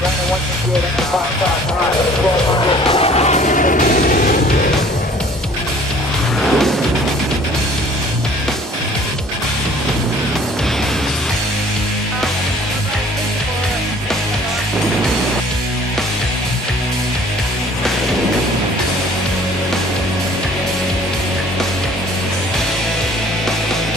China 168 and 555, 1200.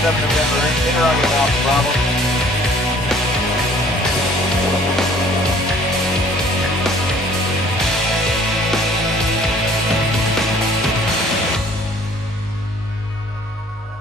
7 November, interrogative Alpha Bravo.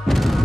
Thank